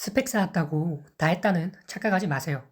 스펙 쌓았다고 다 했다는 착각하지 마세요.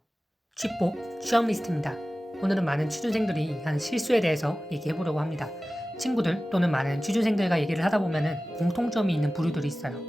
취복 취업 리스트입니다. 오늘은 많은 취준생들이 하는 실수에 대해서 얘기해 보려고 합니다. 친구들 또는 많은 취준생들과 얘기를 하다 보면은 공통점이 있는 부류들이 있어요.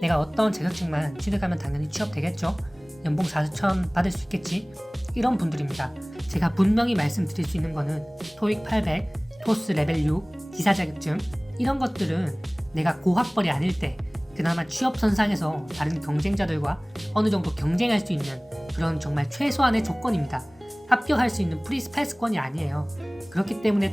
내가 어떤 자격증만 취득하면 당연히 취업되겠죠? 연봉 4천 받을 수 있겠지? 이런 분들입니다. 제가 분명히 말씀드릴 수 있는 거는 토익 800, 토스 레벨 6, 기사 자격증 이런 것들은 내가 고학벌이 아닐 때 그나마 취업 선상에서 다른 경쟁자들과 어느 정도 경쟁할 수 있는 그런 정말 최소한의 조건입니다. 합격할 수 있는 프리 스패스권이 아니에요. 그렇기 때문에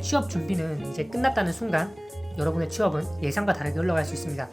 취업 준비는 이제 끝났다는 순간 여러분의 취업은 예상과 다르게 흘러갈 수 있습니다.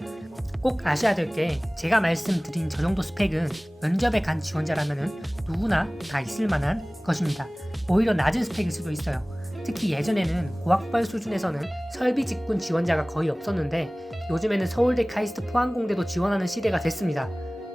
꼭 아셔야 될 게 제가 말씀드린 저 정도 스펙은 면접에 간 지원자라면 누구나 다 있을 만한 것입니다. 오히려 낮은 스펙일 수도 있어요. 특히 예전에는 고학벌 수준에서는 설비 직군 지원자가 거의 없었는데 요즘에는 서울대 카이스트 포항공대도 지원하는 시대가 됐습니다.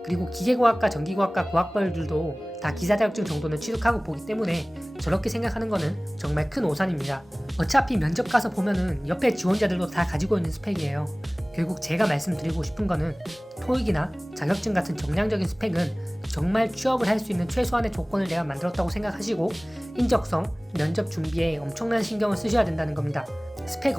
그리고 기계공학과 전기공학과 고학벌들도 다 기사 자격증 정도는 취득하고 보기 때문에 저렇게 생각하는 거는 정말 큰 오산입니다. 어차피 면접 가서 보면은 옆에 지원자들도 다 가지고 있는 스펙이에요. 결국 제가 말씀드리고 싶은 거는 토익이나 자격증 같은 정량적인 스펙은 정말 취업을 할 수 있는 최소한의 조건을 내가 만들었다고 생각하시고 인적성, 면접 준비에 엄청난 신경을 쓰셔야 된다는 겁니다. 스펙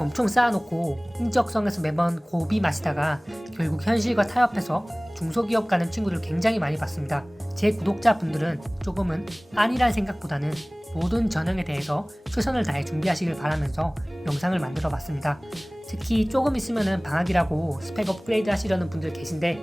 엄청 쌓아놓고 인적성에서 매번 고비 마시다가 결국 현실과 타협해서 중소기업 가는 친구들 굉장히 많이 봤습니다. 제 구독자분들은 조금은 아니란 생각보다는 모든 전형에 대해서 최선을 다해 준비하시길 바라면서 영상을 만들어 봤습니다. 특히 조금 있으면은 방학이라고 스펙 업그레이드 하시려는 분들 계신데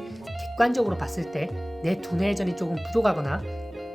객관적으로 봤을 때 내 두뇌 회전이 조금 부족하거나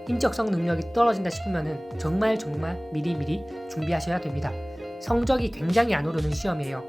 인적성 능력이 떨어진다 싶으면은 정말 정말 미리미리 준비하셔야 됩니다. 성적이 굉장히 안 오르는 시험이에요.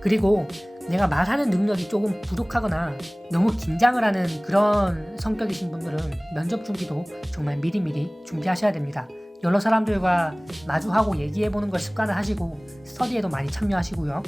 그리고 내가 말하는 능력이 조금 부족하거나 너무 긴장을 하는 그런 성격이신 분들은 면접 준비도 정말 미리미리 준비하셔야 됩니다. 여러 사람들과 마주하고 얘기해보는 걸 습관을 하시고 스터디에도 많이 참여하시고요.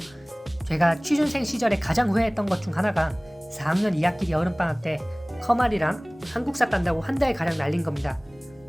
제가 취준생 시절에 가장 후회했던 것 중 하나가 4학년 2학기 여름방학 때 커말이랑 한국사 딴다고 한 달 가량 날린 겁니다.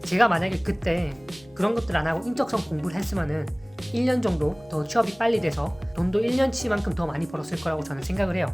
제가 만약에 그때 그런 것들 안 하고 인적성 공부를 했으면은 1년 정도 더 취업이 빨리 돼서 돈도 1년치만큼 더 많이 벌었을 거라고 저는 생각을 해요.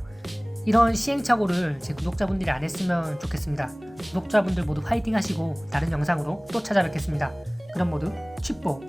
이런 시행착오를 제 구독자분들이 안 했으면 좋겠습니다. 구독자분들 모두 화이팅 하시고 다른 영상으로 또 찾아뵙겠습니다. 그럼 모두 취뽀!